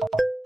you